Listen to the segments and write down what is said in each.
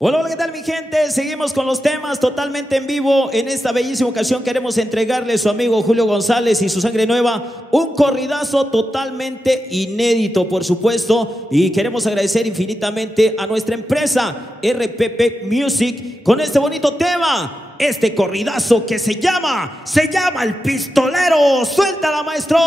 Hola, hola, ¿qué tal mi gente? Seguimos con los temas totalmente en vivo. En esta bellísima ocasión queremos entregarle a su amigo Julio González y su sangre nueva un corridazo totalmente inédito, por supuesto. Y queremos agradecer infinitamente a nuestra empresa RPP Music con este bonito tema. Este corridazo que se llama, se llama El Pistolero. Suéltala, maestro.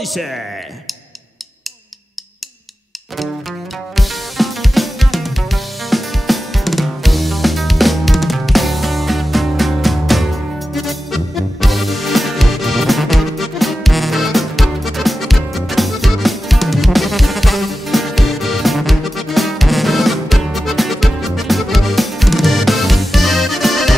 Dice.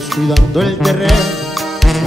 Cuidando el terreno,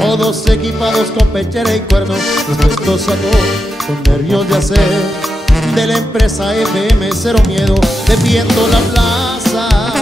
todos equipados con pechera y cuernos, dispuestos a todo, con nervios de hacer de la empresa FM Cero Miedo, defiendo la plaza.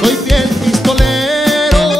Soy fiel pistolero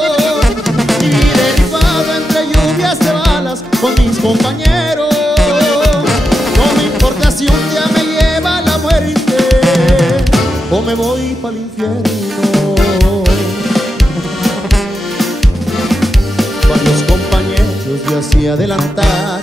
y derivado entre lluvias de balas con mis compañeros. No me importa si un día me lleva la muerte o me voy para el infierno. Y adelantar.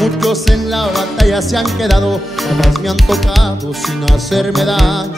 Muchos en la batalla se han quedado, jamás me han tocado sin hacerme daño.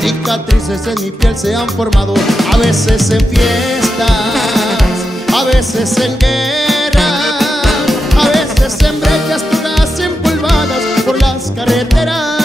Cicatrices en mi piel se han formado, a veces en fiestas, a veces en guerra, a veces en brechas todas empolvadas por las carreteras.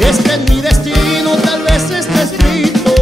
Es que en mi destino tal vez esté escrito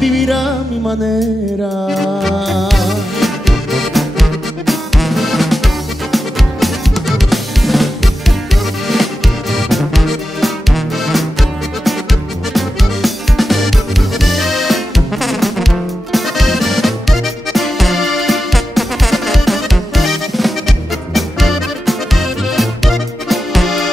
vivir a mi manera.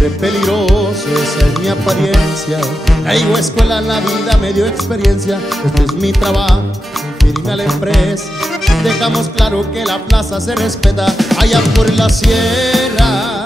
Hombre peligroso, esa es mi apariencia. Traigo escuela, la vida me dio experiencia. Este es mi trabajo, firme a la empresa. Dejamos claro que la plaza se respeta allá por la sierra,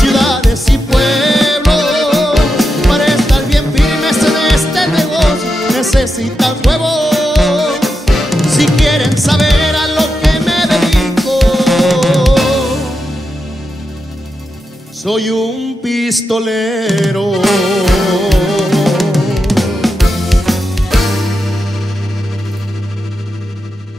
ciudades y soy un pistolero.